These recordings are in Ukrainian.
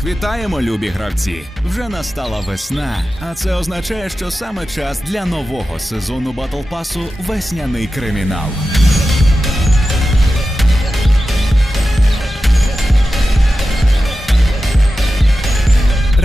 вихідних вітаємо, любі гравці! Вже настала весна, а це означає, що саме час для нового сезону батл пасу Весняний кримінал.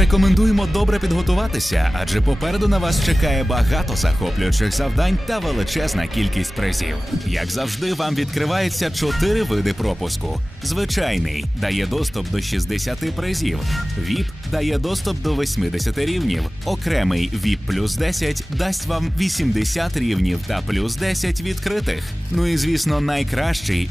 Рекомендуємо добре підготуватися, адже попереду на вас чекає багато захоплюючих завдань та величезна кількість призів. Як завжди, вам відкривається чотири види пропуску: звичайний дає доступ до 60 призів, ВІП дає доступ до 80 рівнів, окремий ВІП плюс 10 дасть вам 80 рівнів та плюс 10 відкритих. Ну і звісно, найкращий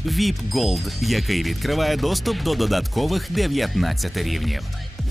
ВІП Gold, який відкриває доступ до додаткових 19 рівнів.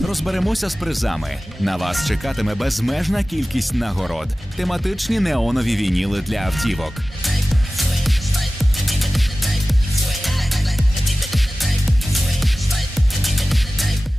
Розберемося з призами. На вас чекатиме безмежна кількість нагород, тематичні неонові вініли для автівок.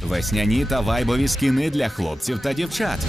Весняні та вайбові скіни для хлопців та дівчат.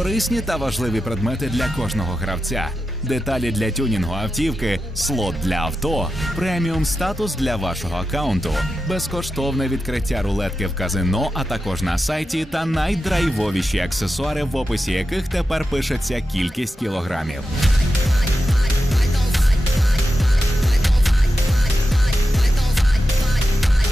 Корисні та важливі предмети для кожного гравця. Деталі для тюнінгу автівки, слот для авто, преміум статус для вашого аккаунту, безкоштовне відкриття рулетки в казино, а також на сайті та найдрайвовіші аксесуари, в описі яких тепер пишеться кількість кілограмів.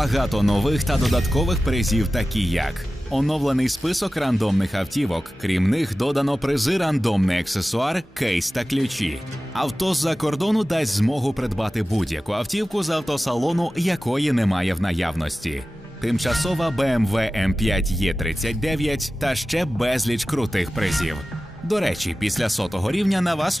Багато нових та додаткових призів, такі як оновлений список рандомних автівок. Крім них, додано призи рандомний аксесуар, кейс та ключі. Авто з-за кордону дасть змогу придбати будь-яку автівку з автосалону, якої немає в наявності. Тимчасова BMW M5 E39 та ще безліч крутих призів. До речі, після сотого рівня на вас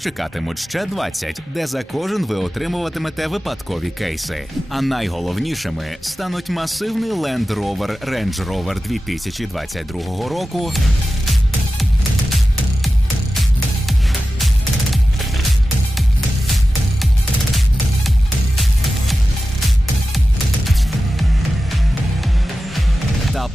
чекатимуть ще 20, де за кожен ви отримуватимете випадкові кейси. А найголовнішими стануть масивний Land Rover Range Rover 2022 року.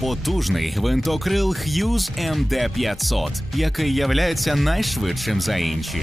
Потужний гвинтокрил Hughes MD500, який являється найшвидшим за інші.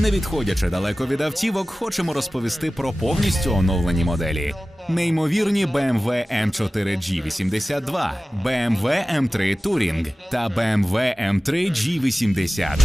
Не відходячи далеко від автівок, хочемо розповісти про повністю оновлені моделі. Неймовірні BMW M4 G82, BMW M3 Touring та BMW M3 G80.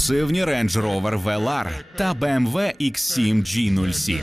Масивні Range Rover Velar та BMW X7 G07.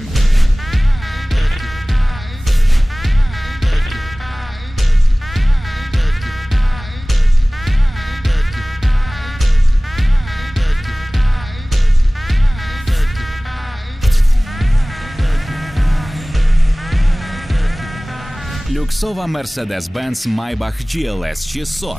Люксова Mercedes-Benz Maybach GLS 600.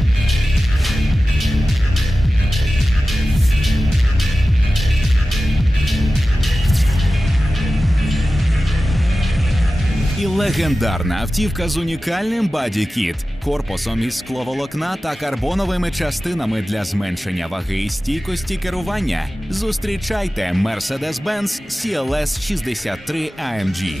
Легендарна автівка з унікальним баді-кіт, корпусом із скловолокна та карбоновими частинами для зменшення ваги і стійкості керування. Зустрічайте Mercedes-Benz CLS 63 AMG.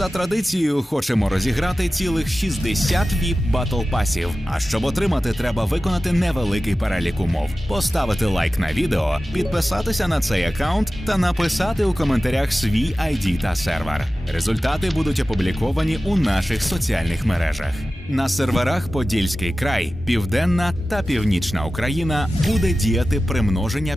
За традицією хочемо розіграти цілих 60 віп батл пасів. А щоб отримати, треба виконати невеликий перелік умов, поставити лайк на відео, підписатися на цей аккаунт та написати у коментарях свій ID та сервер. Результати будуть опубліковані у наших соціальних мережах. На серверах Подільський край, Південна та Північна Україна буде діяти примноження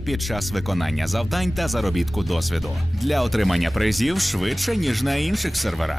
під час виконання завдань та заробітку досвіду для отримання призів швидше ніж на інших серверах.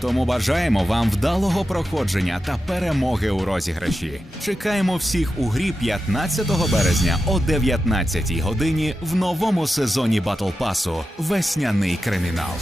Тому бажаємо вам вдалого проходження та перемоги у розіграші. Чекаємо всіх у грі 15 березня о 19 годині в новому сезоні Батл Пасу Весняний кримінал.